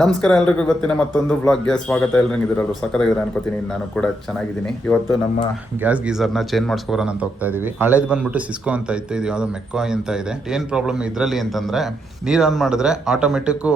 ನಮಸ್ಕಾರ ಎಲ್ರಿಗೂ, ಇವತ್ತಿನ ಮತ್ತೊಂದು ವ್ಲಾಗ್ಗೆ ಸ್ವಾಗತ. ಎಲ್ರಿಗೂ ಇದಿರಲ್ಲ ಸಕ್ಕತ್ತಾಗಿದ್ರೆ ಅನ್ಕೋತೀನಿ. ನಾನು ಕೂಡ ಚೆನ್ನಾಗಿದ್ದೀನಿ. ಇವತ್ತು ನಮ್ಮ ಗ್ಯಾಸ್ ಗೀಸರ್ನ ಚೇಂಜ್ ಮಾಡಿಸ್ಕೊಬರೋಣ ಅಂತ ಹೋಗ್ತಾ ಇದೀವಿ. ಹಳೇದು ಬಂದ್ಬಿಟ್ಟು ಸಿಸ್ಕೋ ಅಂತ ಇತ್ತು. ಇದು ಯಾವುದೋ ಮೆಕ್ಕೋ ಅಂತ ಇದೆ. ಏನು ಪ್ರಾಬ್ಲಮ್ ಇದರಲ್ಲಿ ಅಂತಂದ್ರೆ, ನೀರು ಆನ್ ಮಾಡಿದ್ರೆ ಆಟೋಮೆಟಿಕ್ಕು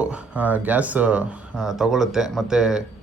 ಗ್ಯಾಸ್ ತಗೊಳುತ್ತೆ. ಮತ್ತೆ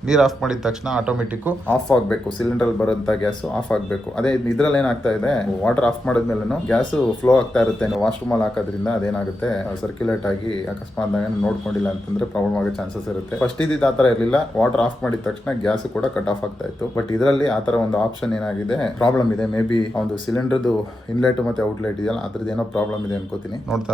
ನೀರು ಆಫ್ ಮಾಡಿದ ತಕ್ಷಣ ಆಟೋಮೆಟಿಕ್ಕು ಆಫ್ ಆಗಬೇಕು ಸಿಲಿಂಡರ್ ಬರೋಂಥ ಗ್ಯಾಸ್ ಆಫ್ ಆಗಬೇಕು. ಅದೇ ಇದ್ರಲ್ಲಿ ಏನಾಗ್ತಾ ಇದೆ ವಾಟರ್ ಆಫ್ ಮಾಡಿದ್ಮೇಲೆ ಗ್ಯಾಸ್ ಫ್ಲೋ ಆಗ್ತಾ ಇರುತ್ತೆ. ವಾಶ್ರೂಮ್ ಅಲ್ಲಿ ಹಾಕೋದ್ರಿಂದ ಅದೇನಾಗುತ್ತೆ ಸರ್ಕ್ಯುಲೇಟ್ ಆಗಿ ಅಕಸ್ಮಾತ್ ನೋಡ್ಕೊಂಡಿಲ್ಲ ಅಂತಂದ್ರೆ ಪ್ರಾಬ್ಲಮ್ ಆಗೋ ಚಾನ್ಸಸ್ ಇರುತ್ತೆ. ಫಸ್ಟ್ ಇದ್ದಿದ್ದು ಆ ಥರ ಇರಲಿಲ್ಲ ವಾಟರ್ ಆಫ್ ಮಾಡಿದ ತಕ್ಷಣ ಗ್ಯಾಸ್ ಕೂಡ ಕಟ್ ಆಫ್ ಆಗ್ತಾ ಇತ್ತು. ಬಟ್ ಇದರಲ್ಲಿ ಆ ಥರ ಒಂದು ಆಪ್ಷನ್ ಏನಾಗಿದೆ ಪ್ರಾಬ್ಲಮ್ ಇದೆ. ಮೇ ಬಿ ಒಂದು ಸಿಲಿಂಡರ್ದು ಇನ್ಲೆಟ್ ಮತ್ತೆ ಔಟ್ಲೆಟ್ ಇದೆಯಲ್ಲ ಅದ್ರದ್ದು ಏನೋ ಪ್ರಾಬ್ಲಮ್ ಇದೆ ಅನ್ಕೋತೀನಿ. ನೋಡ್ತಾ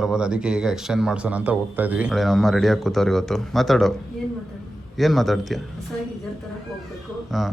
ಇರ್ಬೋದು. ಅದಕ್ಕೆ ಈಗ ಎಕ್ಸ್ಚೇಂಜ್ ಮಾಡ್ಸೋಣ ಅಂತ ಹೋಗ್ತಾ ಇದೀವಿ. ನೋಡಿ ನಮ್ಮ ರೆಡಿಯಾಗಿ ಕೂತವ್ರು ಇವತ್ತು. ಮಾತಾಡು. ಏನು ಮಾತಾಡಿ ಏನು ಮಾತಾಡ್ತೀಯ ಹಾಂ.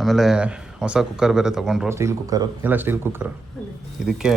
ಆಮೇಲೆ ಹೊಸ ಕುಕ್ಕರ್ ಬೇರೆ ತೊಗೊಂಡ್ರು ಸ್ಟೀಲ್ ಕುಕ್ಕರು ಇಲ್ಲ ಸ್ಟೀಲ್ ಕುಕ್ಕರ್ ಇದಕ್ಕೆ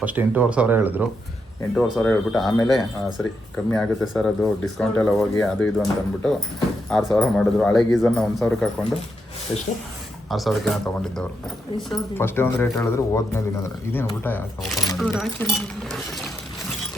ಫಸ್ಟ್ ಎಂಟೂವರೆ ಸಾವಿರ ಹೇಳಿದ್ರು. ಎಂಟೂವರೆ ಸಾವಿರ ಹೇಳ್ಬಿಟ್ಟು ಆಮೇಲೆ ಸರಿ ಕಮ್ಮಿ ಆಗುತ್ತೆ ಸರ್ ಅದು ಡಿಸ್ಕೌಂಟ್ ಎಲ್ಲ ಹೋಗಿ ಅದು ಇದು ಅಂತ ಅಂದ್ಬಿಟ್ಟು ಆರು ಸಾವಿರ ಮಾಡಿದ್ರು. ಹಳೆ ಗೀಸನ್ನು ಒಂದು ಸಾವಿರಕ್ಕೆ ಹಾಕ್ಕೊಂಡು ಎಷ್ಟು? ಆರು ಸಾವಿರಕ್ಕೆ ತೊಗೊಂಡಿದ್ದವರು. ಫಸ್ಟ್ ಒಂದು ರೇಟ್ ಹೇಳಿದ್ರು ಹೋದ್ಮೇಲೆ ಇನ್ನೊಂದು ಇದೇನು ಊಟ ಯಾಕೆ ಓಪನ್ ಮಾಡಿ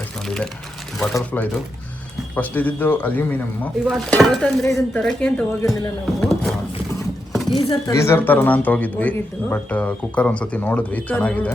ಎಷ್ಟು ನೋಡಿದೆ ಬಟರ್ಫ್ಲೈದು ಫಸ್ಟ್ ಇದ್ದಿದ್ದು ಅಲ್ಯೂಮಿನಿಯಮ್ಮು ಇವತ್ತು ಅವತ್ತಂದ್ರೆ ಇದನ್ನ ತರಕ್ಕೆ ಅಂತ ಹೋಗಿರ್ಲಿಲ್ಲ ನಾವು. ಗೀಸರ್ ತರ ಅಂತ ಹೋಗಿದ್ವಿ ಬಟ್ ಕುಕ್ಕರ್ ಒಂದ್ಸತಿ ನೋಡಿದ್ವಿ ಚೆನ್ನಾಗಿದೆ.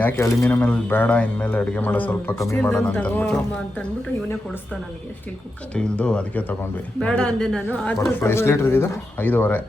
ಯಾಕೆ ಅಲ್ಯೂಮಿನಿಯಂ ಅಲ್ಲಿ ಬೇಡ ಇನ್ಮೇಲೆ ಅಡುಗೆ ಮಾಡೋ ಸ್ವಲ್ಪ ಕಮ್ಮಿ ಮಾಡೋಣ ಅಂತ ಅಂದ್ಬಿಟ್ಟು. ಇವನೇ ಕೊಡಿಸ್ತಾ ನನಗೆ ಸ್ಟೀಲ್ ಕುಕ್ಕರ್ ಸ್ಟೀಲ್ದು ಅದಕ್ಕೆ ತಗೊಂಡ್ವಿ. ಬೇಡ ಅಂದೆ ನಾನು ಬಟ್ ಎಷ್ಟು ಲೀಟ್ರ್ ಇದು? ಐದೂವರೆ.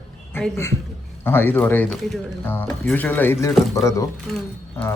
ಹಾಂ ಇದುವರೆ ಇದು ಯೂಶ್ವಲಿ ಐದು ಲೀಟರ್ ಬರೋದು.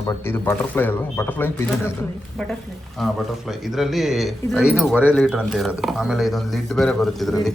ಬಟ್ ಇದು ಬಟರ್ಫ್ಲೈ ಅಲ್ವಾ? ಬಟರ್ಫ್ಲೈ ಪಿಜನ್ ಇದು. ಹಾಂ ಬಟರ್ಫ್ಲೈ ಇದರಲ್ಲಿ ಐದೂವರೆ ಲೀಟರ್ ಅಂತ ಇರೋದು. ಆಮೇಲೆ ಇದೊಂದು ಲಿಡ್ ಬೇರೆ ಬರುತ್ತೆ ಇದರಲ್ಲಿ.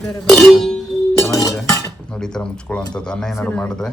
ಚೆನ್ನಾಗಿದೆ. ನೋಡಿ ಈ ಥರ ಮುಚ್ಕೊಳ್ಳೋ ಅಂಥದ್ದು ಅನ್ನ ಏನಾದ್ರು ಮಾಡಿದ್ರೆ.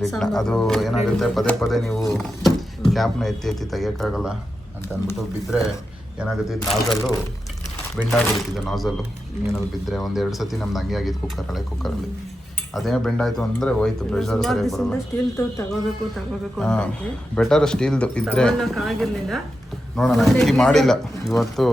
ಲಿಡ್ನ ಅದು ಏನಾಗುತ್ತೆ? ಪದೇ ಪದೇ ನೀವು ಕ್ಯಾಪ್ನ ಎತ್ತಿ ಎತ್ತಿ ತೆಗಿಯೋಕ್ಕಾಗಲ್ಲ ಅಂತ ಅಂದ್ಬಿಟ್ಟು ಬಿದ್ದರೆ ಏನಾಗುತ್ತೆ? ಇದು ನಾಸಲ್ಲು ಬೆಂಡ್ ಆಗಿಬಿಡ್ತಿದ್ದು ನಾಸಲ್ಲು ಏನಾದ್ರು ಬಿದ್ದರೆ ಒಂದೆರಡು ಸತಿ ನಮ್ದು ಹಂಗೆ ಆಗಿತ್ತು ಕುಕ್ಕರ್ ಹಳೆ ಕುಕ್ಕರಲ್ಲಿ ಅದೇ ಬೆಂಡ್ ಆಯ್ತು ಅಂದರೆ ಹೋಯ್ತು ಪ್ರೆಷರ್ ಸರಿ ಬರಲ್ಲ. ಸ್ಟೀಲ್ ತಗೋಬೇಕು ಹಾಂ ಬೆಟರ್ ಸ್ಟೀಲ್ದು ಇದ್ದರೆ ನೋಡೋಣ ಅಕ್ಕಿ ಮಾಡಿಲ್ಲ. ಇವತ್ತು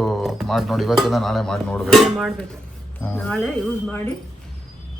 ಮಾಡಿ ನೋಡಿ ಇವತ್ತೆಲ್ಲ ನಾಳೆ ಮಾಡಿ ನೋಡಬೇಕು. ಮಾಡಬೇಕು. ನಾಳೆ ಯೂಸ್ ಮಾಡಿ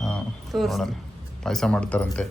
ಹಾಂ ನೋಡೋಣ. ಪಾಯಸ ಮಾಡ್ತಾರಂತೆ.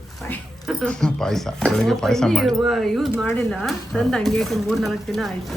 ಪಾಯಸ. ಬೆಳಿಗ್ಗೆ ಪಾಯಸ ಮಾಡಿ. ಯೂಸ್ ಮಾಡಿಲ್ಲ. ತಂದು ಹಂಗೆ ಮೂರ್ ನಾಲ್ಕು ದಿನ ಆಯ್ತು.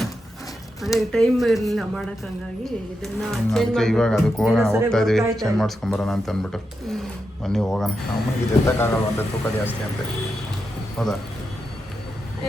ಹಾಗಾಗಿ ಟೈಮ್ ಇರಲಿಲ್ಲ ಮಾಡಕ್ ಹಂಗಾಗಿ ಇದನ್ನ ಅದಕ್ಕೆ ಇವಾಗ ಅದಕ್ಕೆ ಹೋಗೋಣ ಹೋಗ್ತಾ ಇದೀವಿ. ಚೇಂಜ್ ಮಾಡಿಸ್ಕೊಂಬರೋಣ ಅಂತ ಅಂದ್ಬಿಟ್ಟು. ಬನ್ನಿ ಹೋಗೋಣ. ಅಮ್ಮನಿಗೆ ಇದು ಎತ್ತಕ್ಕಾಗಲ್ಲ ಒಂದು ತೂಕ ಜಾಸ್ತಿ ಅಂತೆ. ಹೌದಾ?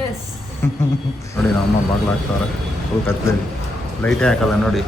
ಎಸ್ ನೋಡಿ ನಮ್ಮ ಬಾಗ್ಲು ಹಾಕ್ತಾರೆ ಫುಲ್ ಕತ್ಲೇಲಿ ಲೈಟೇ ಹಾಕಲ್ಲ ನೋಡಿ.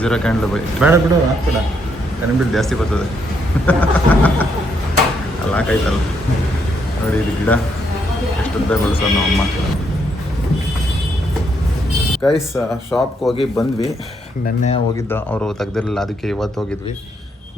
ಜೀರೋ ಕ್ಯಾಂಡಲ್ ಬೈ ಬೇಡ ಬಿಡು ಹಾಕ್ಬೇಡ. ಕರೆಂಟ್ ಬಿಲ್ ಜಾಸ್ತಿ ಬರ್ತದೆ. ಅಲ್ಲಿ ಹಾಕಾಯ್ತಲ್ಲ. ನೋಡಿ ಇದು ಗಿಡ. ಎಷ್ಟುದ್ದ ಬೆಳೆಸೋದು ನಮ್ಮ ಅಮ್ಮ. ಗೈಸ್ ಶಾಪ್ಗೆ ಹೋಗಿ ಬಂದ್ವಿ. ನೆನ್ನೆ ಹೋಗಿದ್ದ, ಅವರು ತೆಗ್ದಿರಲಿಲ್ಲ, ಅದಕ್ಕೆ ಇವತ್ತು ಹೋಗಿದ್ವಿ.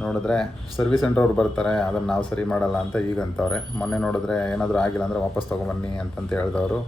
ನೋಡಿದ್ರೆ ಸರ್ವಿಸ್ ಸೆಂಟರ್ ಅವ್ರು ಬರ್ತಾರೆ, ಅದನ್ನು ನಾವು ಸರಿ ಮಾಡಲ್ಲ ಅಂತ ಈಗ ಅಂತವ್ರೆ. ಮೊನ್ನೆ ನೋಡಿದ್ರೆ ಏನಾದರೂ ಆಗಿಲ್ಲ ಅಂದರೆ ವಾಪಸ್ ತೊಗೊಂಬನ್ನಿ ಅಂತಂತ ಹೇಳಿದವರು.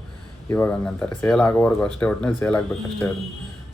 ಇವಾಗ ಹಂಗಂತಾರೆ. ಸೇಲ್ ಆಗೋವರೆಗೂ ಅಷ್ಟೇ ಒಟ್ಟಿನಲ್ಲಿ ಸೇಲ್ ಆಗಬೇಕಷ್ಟೇ ಅದು.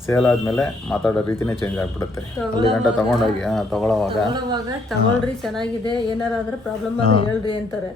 ಸೇಲ್ ಆದಮೇಲೆ ಮಾತಾಡೋ ರೀತಿನೇ ಚೇಂಜ್ ಆಗ್ಬಿಡುತ್ತೆ. ಅಲ್ಲಿ ಗಂಟ ತಗೊಂಡೋಗಿ ಹಾಂ ತೊಗೊಳೋವಾಗ. ತಗೊಳ್ಳುವಾಗ ತಗೊಳ್ರಿ ಚೆನ್ನಾಗಿದೆ ಏನಾರಾದ್ರೆ ಪ್ರಾಬ್ಲಮ್ ಆದ್ರೆ ಹೇಳ್ರಿ ಅಂತಾರೆ.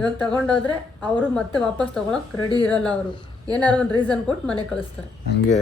ಇವಾಗ ತಗೊಂಡೋದ್ರೆ ಅವರು ಮತ್ತೆ ವಾಪಸ್ ತಗೊಳಕ್ ರೆಡಿ ಇರಲ್ಲ ಅವರು. ಏನಾರ ಒಂದು ರೀಸನ್ ಕೊಟ್ಟು ಮನೆ ಕಳಿಸ್ತಾರೆ. ಹಂಗೆ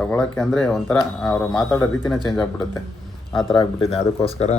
ತಗೊಳಕ್ಕೆ ಅಂದ್ರೆ ಒಂಥರ ಅವ್ರು ಮಾತಾಡೋ ರೀತಿನೇ ಚೇಂಜ್ ಆಗ್ಬಿಡುತ್ತೆ. ಆ ಥರ ಆಗ್ಬಿಟ್ಟಿದೆ. ಅದಕ್ಕೋಸ್ಕರ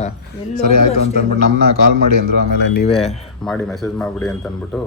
ಸರಿ ಆಯಿತು ಅಂತ ಅಂದ್ಬಿಟ್ಟು ನಮ್ಮನ್ನ ಕಾಲ್ ಮಾಡಿ ಅಂದರು. ಆಮೇಲೆ ನೀವೇ ಮಾಡಿ ಮೆಸೇಜ್ ಮಾಡಿಬಿಡಿ ಅಂತ ಅಂದ್ಬಿಟ್ಟು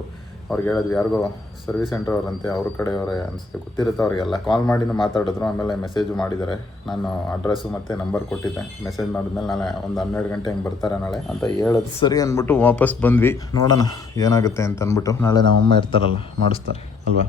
ಅವ್ರಿಗೆ ಹೇಳಿದ್ವಿ ಯಾರಿಗೋ ಸರ್ವಿಸ್ ಸೆಂಟರ್ ಅವರಂತೆ ಅವ್ರ ಕಡೆಯವರೇ ಅನಿಸುತ್ತೆ. ಗೊತ್ತಿರುತ್ತೆ ಅವರಿಗೆಲ್ಲ. ಕಾಲ್ ಮಾಡಿನೂ ಮಾತಾಡಿದ್ರು ಆಮೇಲೆ ಮೆಸೇಜ್ ಮಾಡಿದ್ದಾರೆ. ನಾನು ಅಡ್ರೆಸ್ಸು ಮತ್ತು ನಂಬರ್ ಕೊಟ್ಟಿದ್ದೆ. ಮೆಸೇಜ್ ಮಾಡಿದ್ಮೇಲೆ ನಾಳೆ ಒಂದು ಹನ್ನೆರಡು ಗಂಟೆ ಹಿಂಗೆ ಬರ್ತಾರೆ ನಾಳೆ ಅಂತ ಹೇಳೋದು. ಸರಿ ಅಂದ್ಬಿಟ್ಟು ವಾಪಸ್ ಬಂದ್ವಿ. ನೋಡೋಣ ಏನಾಗುತ್ತೆ ಅಂತ ಅಂದ್ಬಿಟ್ಟು. ನಾಳೆ ನಮ್ಮಮ್ಮ ಇರ್ತಾರಲ್ಲ ಮಾಡಿಸ್ತಾರೆ ಅಲ್ವಾ?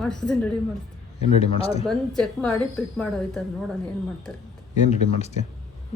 ಮಾಡಿಸ್ತೀನಿ ರೆಡಿ ಮಾಡಿಸ್ತೀನಿ. ಏನು ರೆಡಿ ಮಾಡಿಸ್ತೀನಿ ಬಂದು ಚೆಕ್ ಮಾಡಿ ಫಿಟ್ ಮಾಡಿ ಹೋಯ್ತಾರೆ. ನೋಡೋಣ ಏನು ಮಾಡ್ತಾರೆ ಏನು ರೆಡಿ ಮಾಡಿಸ್ತೀಯ?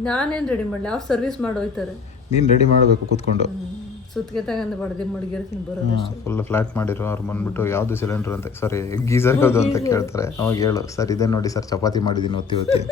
ನಾನೇನು ರೆಡಿ ಮಾಡಲಿ? ಅವ್ರು ಸರ್ವಿಸ್ ಮಾಡಿ ಹೋಯ್ತಾರೆ. ನೀನು ರೆಡಿ ಮಾಡಬೇಕು ಕೂತ್ಕೊಂಡು. ಸುತ್ತಿಗೆ ತಗೊಂಡು ಬಡ್ದು ಮಡಗಿರ್ತೀನಿ ಬರೋದು ಫುಲ್ ಫ್ಲಾಟ್ ಮಾಡಿರೋ ಅವ್ರು ಬಂದ್ಬಿಟ್ಟು ಯಾವುದು ಸಿಲಿಂಡರ್ ಅಂತ ಸಾರಿ ಗೀಸರ್ ಯಾವುದು ಅಂತ ಕೇಳ್ತಾರೆ. ಅವಾಗ ಹೇಳು ಸರ್ ಇದೆ ನೋಡಿ ಸರ್ ಚಪಾತಿ ಮಾಡಿದ್ದೀನಿ ಒತ್ತಿ ಒತ್ತಿ.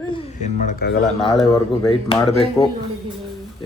ಏನು ಮಾಡೋಕ್ಕಾಗಲ್ಲ ನಾಳೆವರೆಗೂ ವೆಯ್ಟ್ ಮಾಡಬೇಕು.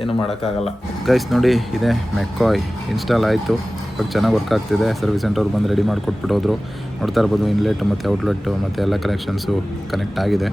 ಏನು ಮಾಡೋಕ್ಕಾಗಲ್ಲ. ಗೈಸ್ ನೋಡಿ ಇದೆ ಮೆಕ್ಕಾಯ್. ಇನ್ಸ್ಟಾಲ್ ಆಯಿತು. ಇವಾಗ ಚೆನ್ನಾಗಿ ವರ್ಕ್ ಆಗ್ತಿದೆ. ಸರ್ವಿಸ್ ಸೆಂಟರ್ ಬಂದು ರೆಡಿ ಮಾಡಿಕೊಟ್ಬಿಟ್ಟು ಹೋದ್ರು ನೋಡ್ತಾ ಇರ್ಬೋದು ಇನ್ಲೆಟ್ ಮತ್ತು ಔಟ್ಲೆಟ್ ಮತ್ತು ಎಲ್ಲ ಕನೆಕ್ಷನ್ಸು ಕನೆಕ್ಟ್ ಆಗಿದೆ.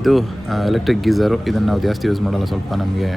ಇದು ಎಲೆಕ್ಟ್ರಿಕ್ ಗೀಸರು. ಇದನ್ನು ನಾವು ಜಾಸ್ತಿ ಯೂಸ್ ಮಾಡಲ್ಲ ಸ್ವಲ್ಪ ನಮಗೆ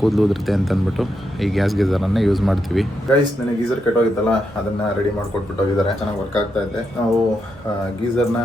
ಕೂದಲು ಉದುರುತ್ತೆ ಅಂತ ಅಂದ್ಬಿಟ್ಟು ಈ ಗ್ಯಾಸ್ ಗೀಸರನ್ನೇ ಯೂಸ್ ಮಾಡ್ತೀವಿ. ಗೈಸ್ ನನಗೆ ಗೀಸರ್ ಕೆಟ್ಟೋಗಿತ್ತಲ್ಲ? ಅದನ್ನ ರೆಡಿ ಮಾಡ್ಕೊಟ್ಬಿಟ್ಟು ಹೋಗಿದ್ದಾರೆ. ಚೆನ್ನಾಗಿ ವರ್ಕ್ ಆಗ್ತಾ ಇದೆ. ನಾವು ಗೀಸರ್ನ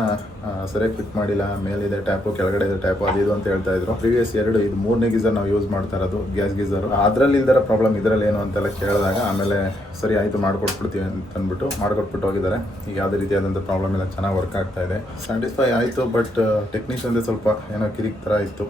ಸರಿಯಾಗಿ ಫಿಟ್ ಮಾಡಿಲ್ಲ. ಮೇಲಿದೆ ಟ್ಯಾಪು ಕೆಳಗಡೆ ಇದೆ ಟ್ಯಾಪು ಅದು ಇದು ಅಂತ ಹೇಳ್ತಾ ಇದ್ರು. ಪ್ರೀವಿಯಸ್ ಎರಡು, ಇದು ಮೂರನೇ ಗೀಸರ್ ನಾವು ಯೂಸ್ ಮಾಡ್ತಾ ಇರೋದು, ಗ್ಯಾಸ್ ಗೀಸರ್. ಅದರಲ್ಲಿ ಇಲ್ದರ ಪ್ರಾಬ್ಲಮ್ ಇದರಲ್ಲಿ ಏನು ಅಂತೆಲ್ಲ ಕೇಳಿದಾಗ ಆಮೇಲೆ ಸರಿ, ಆಯಿತು, ಮಾಡ್ಕೊಟ್ಬಿಡ್ತೀವಿ ಅಂತ ಅಂದ್ಬಿಟ್ಟು ಮಾಡ್ಕೊಟ್ಬಿಟ್ಟು ಹೋಗಿದ್ದಾರೆ. ಈಗ ಯಾವುದೇ ರೀತಿಯಾದಂಥ ಪ್ರಾಬ್ಲಮ್ ಇಲ್ಲ. ಚೆನ್ನಾಗಿ ವರ್ಕ್ ಆಗ್ತಾ ಇದೆ. ಸ್ಯಾಟಿಸ್ಫೈ ಆಯಿತು ಬಟ್ ಟೆಕ್ನಿಷಿಯನ್ದೇ ಸ್ವಲ್ಪ ಏನೋ ಕಿರಿಕ್ ಥರ ಇತ್ತು.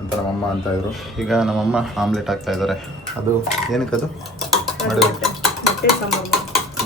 ಅಂತ ನಮ್ಮಮ್ಮ ಅಂತ ಇದ್ರು. ಈಗ ನಮ್ಮಮ್ಮ ಆಮ್ಲೆಟ್ ಹಾಕ್ತಾ ಇದ್ದಾರೆ ಅದು ಏನಕ್ಕದು ಮಾಡಿ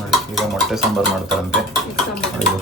ನೋಡಿ. ಈಗ ಮೊಟ್ಟೆ ಸಾಂಬಾರು ಮಾಡ್ತಾರಂತೆ. ಇದು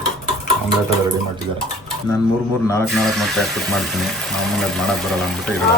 ಆಮ್ಲೆಟ್ ಅದು ರೆಡಿ ಮಾಡ್ತಿದ್ದಾರೆ. ನಾನು ಮೂರು ಮೂರು ನಾಲ್ಕು ನಾಲ್ಕು ಮೊಟ್ಟೆ ಹಾಕ್ಬಿಟ್ಟು ಮಾಡ್ತೀನಿ. ನಮ್ಮಮ್ಮನ ಅದು ಮಾಡೋಕ್ಕೆ ಬರಲ್ಲ ಅಂದ್ಬಿಟ್ಟು ಇಡಲ್ಲ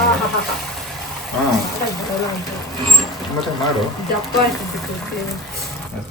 ಹಾಂ. ಮತ್ತೆ ಮಾಡು.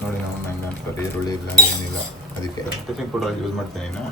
ನೋಡಿ ನಾವು ಹೆಂಗೆ ಅಂತ ಈರುಳ್ಳಿ ಇಲ್ಲ ಏನಿಲ್ಲ. ಅದಕ್ಕೆ ಟಿಫಿನ್ ಪೌಡರ್ ಯೂಸ್ ಮಾಡ್ತೀನಿ ನೀನು.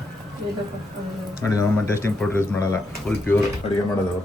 ನೋಡಿ ನಮ್ಮ ಟೇಸ್ಟಿಂಗ್ ಪೌಡರ್ ಯೂಸ್ ಮಾಡಲ್ಲ. ಫುಲ್ ಪ್ಯೂರ್ ಅಡುಗೆ ಮಾಡೋದು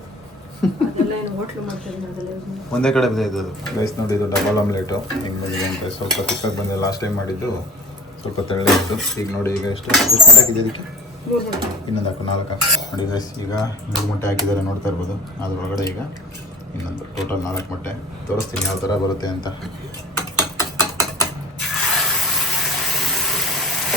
ಅದೆಲ್ಲ ಏನು ಹೋಟ್ಲು ಮಾಡ್ತಾರೆ ಅದೆಲ್ಲ ಒಂದೇ ಕಡೆ ಇದೆ ಅದು. ರೈಸ್ ನೋಡಿ ಇದು ಡಬಲ್ ಆಮ್ಲೆಟು ಹಿಂಗೆ ಬಂದಿದೆ ಅಂತ ಸ್ವಲ್ಪ ಚಿಕ್ಕದಾಗಿ ಬಂದಿದೆ. ಲಾಸ್ಟ್ ಟೈಮ್ ಮಾಡಿದ್ದು ಸ್ವಲ್ಪ ತೆಳ್ಳೆ ಇತ್ತು. ಈಗ ನೋಡಿ ಈಗ ಎಷ್ಟು? ಎಷ್ಟು ಹಾಕಿದೆ ಇದಕ್ಕೆ ಗಂಟೆ ಇನ್ನೊಂದು ಹಾಕು ನಾಲ್ಕು ನೋಡಿ ರೈಸ್ ಈಗ ಮೂರು ಮೊಟ್ಟೆ ಹಾಕಿದ್ದಾರೆ ನೋಡ್ತಾ ಇರ್ಬೋದು. ಅದ್ರೊಳಗಡೆ ಈಗ ಇನ್ನೊಂದು. ಟೋಟಲ್ ನಾಲ್ಕು ಮೊಟ್ಟೆ ತೋರಿಸ್ತೀನಿ ಯಾವ ಥರ ಬರುತ್ತೆ ಅಂತ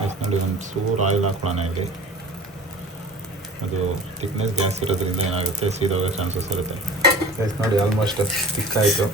ರೈಸ್ ನೋಡಿ ಒಂದು ಚೂರು ಆಯಿಲ್ ಹಾಕ್ಕೊಳ್ಳೋಣ ಇಲ್ಲಿ. ಅದು ಥಿಕ್ನೆಸ್ ಜಾಸ್ತಿ ಇರೋದ್ರಿಂದ ಏನಾಗುತ್ತೆ? ಸೀದೋಗೋ ಚಾನ್ಸಸ್ ಇರುತ್ತೆ. ಗ್ಯಾಸ್ ನೋಡಿ ಆಲ್ಮೋಸ್ಟ್ ತಿಕ್ಕಾಯಿತು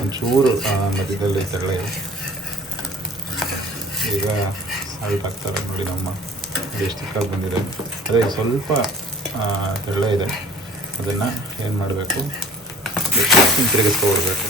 ಒಂಚೂರು ಆ, ಮಧ್ಯದಲ್ಲಿ ತೆರಳ ಈಗ ಸಾಲ್ಟ್ ಹಾಕ್ತಾರೆ ನೋಡಿ ನಮ್ಮ. ಎಷ್ಟು ಆಗಿ ಬಂದಿದೆ. ಅದೇ ಸ್ವಲ್ಪ ತೆರಳೆ ಇದೆ. ಅದನ್ನು ಏನು ಮಾಡಬೇಕು? ತಿರುಗಿಸ್ಕೊಬಿಡ್ಬೇಕು.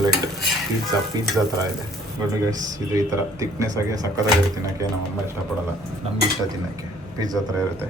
ಆಮ್ಲೆಟ್ ಪಿಜ್ಜಾ ಪಿಜ್ಜಾ ಥರ ಇದೆ. ಬಟ್ ಗೈಸ್ ಇದು ಈ ಥರ ತಿಕ್ನೆಸ್ ಆಗಿ ಸಕ್ಕತ್ತಾಗಿ ತಿನ್ನೋಕ್ಕೆ. ನಮ್ಮ ಅಮ್ಮ ಇಷ್ಟಪಡಲ್ಲ. ನಮ್ಗೆ ಇಷ್ಟ ತಿನ್ನೋಕ್ಕೆ. ಪಿಜ್ಜಾ ಥರ ಇರುತ್ತೆ.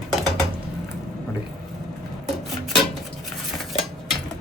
ನೋಡಿ.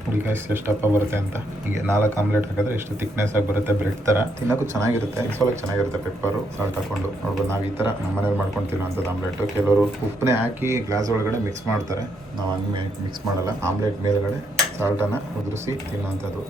ನೋಡಿ ಗೈಸ್ ಎಷ್ಟು ದಪ್ಪ ಬರುತ್ತೆ ಅಂತ. ಹೀಗೆ ನಾಲ್ಕು ಆಮ್ಲೆಟ್ ಹಾಕಿದ್ರೆ ಎಷ್ಟು ತಿಕ್ನೆಸ್ ಆಗಿ ಬರುತ್ತೆ ಬ್ರೆಡ್ ಥರ. ತಿನ್ನೋಕ್ಕೂ ಚೆನ್ನಾಗಿರುತ್ತೆ. ಸ್ವಲ್ಪ ಚೆನ್ನಾಗಿರುತ್ತೆ ಪೆಪ್ಪರು ಸಾಲ್ಟ್ ಹಾಕೊಂಡು ನೋಡ್ಬೋದು ನಾವು ಈ ಥರ ನಮ್ಮ ಮನೇಲಿ ಮಾಡ್ಕೊಂಡು ತಿನ್ನುವಂಥದ್ದು ಆಮ್ಲೆಟ್. ಕೆಲವರು ಉಪ್ಪನ್ನೇ ಹಾಕಿ ಗ್ಲಾಸ್ ಒಳಗಡೆ ಮಿಕ್ಸ್ ಮಾಡ್ತಾರೆ. ನಾವು ಹಂಗೆ ಮಿಕ್ಸ್ ಮಾಡಲ್ಲ. ಆಮ್ಲೆಟ್ ಮೇಲ್ಗಡೆ ಸಾಲ್ಟನ್ನು ಉದುರಿಸಿ ತಿನ್ನೋಂಥದ್ದು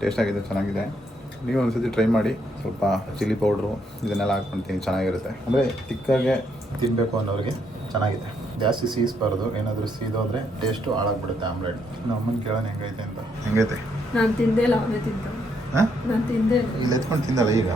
ಟೇಸ್ಟ್ ಆಗಿದೆ ಚೆನ್ನಾಗಿದೆ. ನೀವು ಒಂದು ಸತಿ ಟ್ರೈ ಮಾಡಿ ಸ್ವಲ್ಪ ಚಿಲ್ಲಿ ಪೌಡ್ರು ಇದನ್ನೆಲ್ಲ ಹಾಕ್ಕೊಂಡು ಚೆನ್ನಾಗಿರುತ್ತೆ. ಅಂದರೆ ತಿಕ್ಕಾಗೆ ತಿನ್ನಬೇಕು ಅನ್ನೋರಿಗೆ ಚೆನ್ನಾಗಿದೆ. ಜಾಸ್ತಿ ಸೀಸ್ಬಾರ್ದು ಏನಾದರೂ ಸೀದೋದ್ರೆ ಟೇಸ್ಟು ಹಾಳಾಗ್ಬಿಡುತ್ತೆ ಆಮ್ಲೆಟ್. ನಮ್ಮ ಅಮ್ಮನ ಕೇಳೋಣ ಹೆಂಗೈತೆ ಅಂತ. ಹೆಂಗೈತೆ? ನಾನು ತಿಂದೇ ಇಲ್ಲ ಅವನೇ ತಿಂತ ಹಾಂ? ನಾನು ತಿಂದೇ ಇಲ್ಲ. ಎತ್ಕೊಂಡು ತಿಂದಲ್ಲ ಈಗ?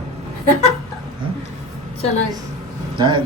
ಚೆನ್ನಾಗಿ ಚೆನ್ನಾಗಿದೆ.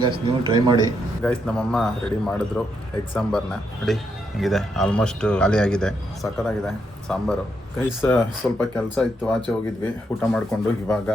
ಗೈಸ್ ನೀವು ಟ್ರೈ ಮಾಡಿ. ಗೈಸ್ ನಮ್ಮಮ್ಮ ರೆಡಿ ಮಾಡಿದ್ರು ಎಗ್ ಸಾಂಬಾರ್ನ ರೆಡಿ ಹಿಂಗಿದೆ. ಆಲ್ಮೋಸ್ಟ್ ಖಾಲಿ ಆಗಿದೆ. ಸಕ್ಕತ್ತಾಗಿದೆ ಸಾಂಬಾರು. ಗೈಸ್ ಸ್ವಲ್ಪ ಕೆಲಸ ಇತ್ತು. ಆಚೆ ಹೋಗಿದ್ವಿ. ಊಟ ಮಾಡಿಕೊಂಡು ಇವಾಗ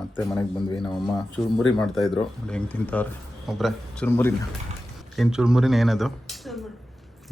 ಮತ್ತೆ ಮನೆಗೆ ಬಂದ್ವಿ. ನಮ್ಮಮ್ಮ ಚುರುಮುರಿ ಮಾಡ್ತಾಯಿದ್ರು ನೋಡಿ ಹೆಂಗೆ ತಿಂತಾರೆ ಒಬ್ಬರೇ ಚುರುಮುರಿನ ಏನು ಚುರುಮುರಿನ ಏನದು?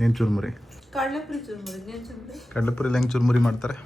ಏನು ಚುರುಮುರಿ? ಕಡಲೆಪುರಿ ಹೆಂಗ್ ಇನ್ನೇನು ಚೂರ್ಮುರಿ? ಕಡಲೆಪುರಿಲಿ ಹೆಂಗೆ ಚುರುಮುರಿ ಮಾಡ್ತಾರೆ?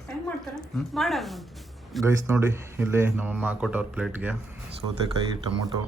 ಗೈಸ್ ನೋಡಿ ಇಲ್ಲಿ ನಮ್ಮಮ್ಮ ಹಾಕೊಟ್ಟವ್ರ ಪ್ಲೇಟ್ಗೆ ಸೌತೆಕಾಯಿ ಟೊಮೊಟೊ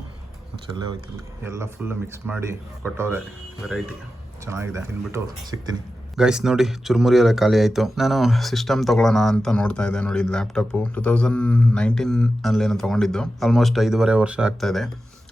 ಚೆಲ್ಲೆ ಹೋಯ್ತಿಲ್ಲ ಎಲ್ಲ ಫುಲ್ ಮಿಕ್ಸ್ ಮಾಡಿ ಕೊಟ್ಟವ್ರೆ. ವೆರೈಟಿ ಚೆನ್ನಾಗಿದೆ. ತಿನ್ಬಿಟ್ಟು ಸಿಗ್ತೀನಿ. ಗೈಸ್ ನೋಡಿ, ಚುರುಮುರಿ ಎಲ್ಲ ಖಾಲಿ ಆಯಿತು. ನಾನು ಸಿಸ್ಟಮ್ ತೊಗೊಳ್ಳೋಣ ಅಂತ ನೋಡ್ತಾ ಇದ್ದೆ. ನೋಡಿ ಲ್ಯಾಪ್ಟಾಪು ಟೂ ತೌಸಂಡ್ ನೈನ್ಟೀನ್ ಅಲ್ಲಿ ಏನೋ ತೊಗೊಂಡಿದ್ದು. ಆಲ್ಮೋಸ್ಟ್ ಐದುವರೆ ವರ್ಷ ಆಗ್ತಾ ಇದೆ.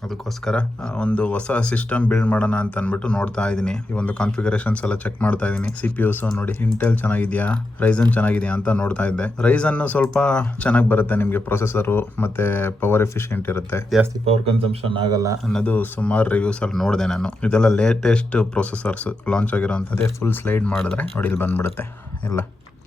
ಅದಕ್ಕೋಸ್ಕರ ಒಂದು ಹೊಸ ಸಿಸ್ಟಮ್ ಬಿಲ್ಡ್ ಮಾಡೋಣ ಅಂತ ಅಂದ್ಬಿಟ್ಟು ನೋಡ್ತಾ ಇದ್ದೀನಿ. ಈ ಒಂದು ಕಾನ್ಫಿಗರೇಷನ್ಸ್ ಎಲ್ಲ ಚೆಕ್ ಮಾಡ್ತಾ ಇದ್ದೀನಿ. ಸಿ ಪಿ ಯುಸ್ ನೋಡಿ ಇಂಟೆಲ್ ಚೆನ್ನಾಗಿದೆಯಾ? ರೈಸನ್ ಚೆನ್ನಾಗಿದೆಯಾ ಅಂತ ನೋಡ್ತಾ ಇದ್ದೆ. ರೈಸನ್ ಸ್ವಲ್ಪ ಚೆನ್ನಾಗಿ ಬರುತ್ತೆ ನಿಮಗೆ ಪ್ರೊಸೆಸರು ಮತ್ತೆ ಪವರ್ ಎಫಿಷಿಯಂಟ್ ಇರುತ್ತೆ. ಜಾಸ್ತಿ ಪವರ್ ಕನ್ಸಂಪ್ಷನ್ ಆಗಲ್ಲ ಅನ್ನೋದು ಸುಮಾರು ರಿವ್ಯೂಸ್ ಅಲ್ಲಿ ನೋಡಿದೆ ನಾನು. ಇದೆಲ್ಲ ಲೇಟೆಸ್ಟ್ ಪ್ರೊಸೆಸರ್ಸ್ ಲಾಂಚ್ ಆಗಿರೋಂಥದ್ದೇ ಫುಲ್ ಸ್ಲೈಡ್ ಮಾಡಿದ್ರೆ ನೋಡಿ, ಇಲ್ಲಿ ಬಂದ್ಬಿಡುತ್ತೆ. ಎಲ್ಲ.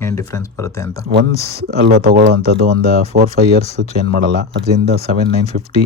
ಏನು ಡಿಫ್ರೆನ್ಸ್ ಬರುತ್ತೆ ಅಂತ? ಒನ್ಸ್ ಅಲ್ವಾ ತಗೊಳ್ಳೋವಂಥದ್ದು ಒಂದು ಫೋರ್ ಫೈವ್ ಇಯರ್ಸ್ ಚೇಂಜ್ ಮಾಡಲ್ಲ. ಅದರಿಂದ ಸೆವೆನ್ ನೈನ್ ಫಿಫ್ಟಿ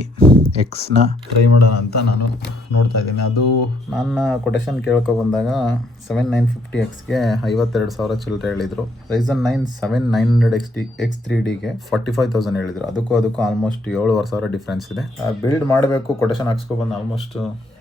ಎಕ್ಸ್ನ ಟ್ರೈ ಮಾಡೋಣ ಅಂತ ನಾನು ನೋಡ್ತಾ ಇದ್ದೀನಿ. ಅದು ನನ್ನ ಕೊಟೇಶನ್ ಕೇಳ್ಕೊ ಬಂದಾಗ ಸೆವೆನ್ ನೈನ್ ಫಿಫ್ಟಿ ಎಕ್ಸ್ಗೆ ಐವತ್ತೆರಡು ಸಾವಿರ ಚಿಲ್ಲರೆ ಹೇಳಿದರು. Ryzen nine seven nine hundred X D X three ಡಿಗೆ ಫಾರ್ಟಿ ಫೈವ್ ತೌಸಂಡ್ ಹೇಳಿದರು. ಅದಕ್ಕೂ ಅದಕ್ಕೂ ಆಲ್ಮೋಸ್ಟ್ ಏಳುವರೆ ಸಾವಿರ ಡಿಫ್ರೆನ್ಸ್ ಇದೆ. ಬಿಲ್ಡ್ ಮಾಡಬೇಕು ಕೊಟೇಶನ್ ಹಾಕ್ಸ್ಕೊಬಂದು ಆಲ್ಮೋಸ್ಟ್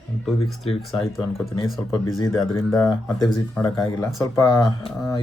ಒಂದು ಟೂ ವೀಕ್ಸ್ ತ್ರೀ ವೀಕ್ಸ್ ಆಯಿತು ಅನ್ಕೋತೀನಿ. ಸ್ವಲ್ಪ ಬ್ಯುಸಿ ಇದೆ. ಅದರಿಂದ ಮತ್ತೆ ವಿಸಿಟ್ ಮಾಡೋಕ್ಕಾಗಿಲ್ಲ. ಸ್ವಲ್ಪ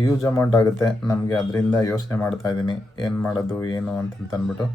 ಯೂಜ್ ಅಮೌಂಟ್ ಆಗುತ್ತೆ ನಮಗೆ. ಅದರಿಂದ ಯೋಚನೆ ಮಾಡ್ತಾ ಇದ್ದೀನಿ. ಏನು ಮಾಡೋದು, ಏನು ಅಂತಂತ ಅಂದ್ಬಿಟ್ಟು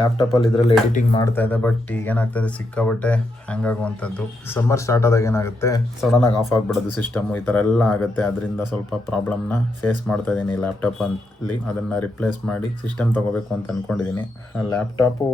ಲ್ಯಾಪ್ಟಾಪಲ್ಲಿ ಇದರಲ್ಲಿ ಎಡಿಟಿಂಗ್ ಮಾಡ್ತಾ ಇದೆ ಬಟ್ ಈಗ ಏನಾಗ್ತದೆ ಸಿಕ್ಕಾಬಟ್ಟೆ ಹ್ಯಾಂಗ್ ಆಗುವಂಥದ್ದು. ಸಮ್ಮರ್ ಸ್ಟಾರ್ಟ್ ಆದಾಗ ಏನಾಗುತ್ತೆ ಸಡನ್ ಆಗಿ ಆಫ್ ಆಗಿಬಿಡೋದು ಸಿಸ್ಟಮು ಈ ಥರ ಎಲ್ಲ ಆಗುತ್ತೆ. ಅದರಿಂದ ಸ್ವಲ್ಪ ಪ್ರಾಬ್ಲಮ್ನ ಫೇಸ್ ಮಾಡ್ತಾ ಇದ್ದೀನಿ ಲ್ಯಾಪ್ಟಾಪ್ ಅಲ್ಲಿ. ಅದನ್ನು ರಿಪ್ಲೇಸ್ ಮಾಡಿ ಸಿಸ್ಟಮ್ ತೊಗೋಬೇಕು ಅಂತ ಅಂದ್ಕೊಂಡಿದ್ದೀನಿ ಲ್ಯಾಪ್ಟಾಪು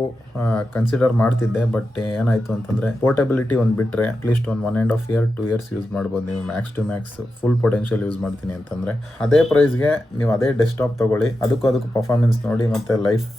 ಕನ್ಸಿಡರ್ ಮಾಡ್ತಿದ್ದೆ ಬಟ್ ಏನಾಯಿತು ಅಂತಂದರೆ ಪೋರ್ಟಬಿಲಿಟಿ ಒಂದು ಬಿಟ್ಟರೆ ಅಟ್ಲೀಸ್ಟ್ ಒಂದು one and half year two years use ಮಾಡ್ಬೋದು. ನೀವು max to max full potential use ಮಾಡ್ತೀನಿ ಅಂತಂದರೆ. ಅದೇ ಪ್ರೈಸ್ಗೆ ನೀವು ಅದೇ ಡೆಸ್ಕ್ಟಾಪ್ ತೊಗೊಳ್ಳಿ. ಅದಕ್ಕೂ ಅದಕ್ಕೂ ಪರ್ಫಾರ್ಮೆನ್ಸ್ ನೋಡಿ ಮತ್ತು ಲೈಫ್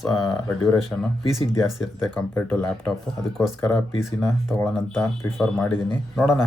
ಡ್ಯೂರೇಷನ್ ಪಿ ಸಿಗೆ ಜಾಸ್ತಿ ಇರುತ್ತೆ ಕಂಪೇರ್ ಟು ಲ್ಯಾಪ್ಟಾಪ್ ಅದಕ್ಕೋಸ್ಕರ ಪಿ ಸಿನ ತೊಗೊಳ್ಳೋಣ ಅಂತ ಪ್ರಿಫರ್ ಮಾಡಿದ್ದೀನಿ ನೋಡೋಣ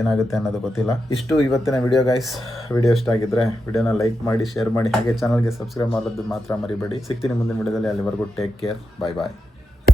ಏನಾಗುತ್ತೆ ಅನ್ನೋದು ಗೊತ್ತಿಲ್ಲ. ಇಷ್ಟು ಇವತ್ತಿನ ವಿಡಿಯೋ ಗೈಸ್ ವಿಡಿಯೋ ಇಷ್ಟ ಆಗಿದ್ರೆ ವಿಡಿಯೋನ ಲೈಕ್ ಮಾಡಿ ಶೇರ್ ಮಾಡಿ, ಹಾಗೆ ಚಾನಲ್ಗೆ ಸಬ್ಸ್ಕ್ರೈಬ್ ಮಾಡೋದು ಮಾತ್ರ ಮರಿಬೇಡಿ. ಸಿಗ್ತೀನಿ ಮುಂದಿನ ವಿಡಿಯೋದಲ್ಲಿ ಅಲ್ಲಿವರೆಗೂ ಟೇಕ್ ಕೇರ್ ಬಾಯ್ ಬಾಯ್